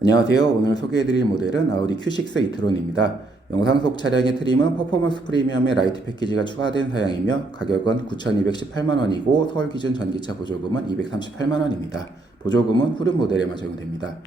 안녕하세요. 오늘 소개해드릴 모델은 아우디 Q6 이트론입니다. 영상 속 차량의 트림은 퍼포먼스 프리미엄의 라이트 패키지가 추가된 사양이며 가격은 9,218만원이고 서울 기준 전기차 보조금은 238만원입니다. 보조금은 후륜 모델에만 적용됩니다.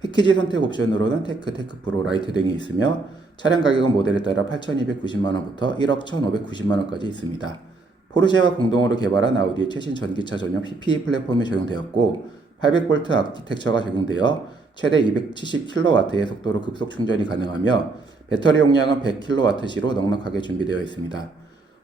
패키지 선택 옵션으로는 테크, 테크 프로, 라이트 등이 있으며 차량 가격은 모델에 따라 8,290만원부터 1억 1,590만원까지 있습니다. 포르쉐와 공동으로 개발한 아우디의 최신 전기차 전용 PPE 플랫폼이 적용되었고 800V 아키텍처가 적용되어 최대 270kW의 속도로 급속 충전이 가능하며 배터리 용량은 100kWh로 넉넉하게 준비되어 있습니다.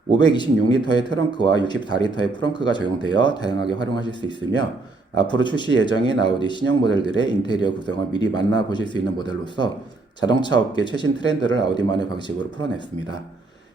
526리터의 트렁크와 64리터의 프렁크가 적용되어 다양하게 활용하실 수 있으며 앞으로 출시 예정인 아우디 신형 모델들의 인테리어 구성을 미리 만나보실 수 있는 모델로서 자동차 업계 최신 트렌드를 아우디만의 방식으로 풀어냈습니다.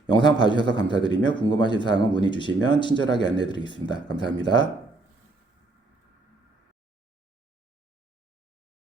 영상 봐주셔서 감사드리며 궁금하신 사항은 문의 주시면 친절하게 안내해 드리겠습니다. 감사합니다.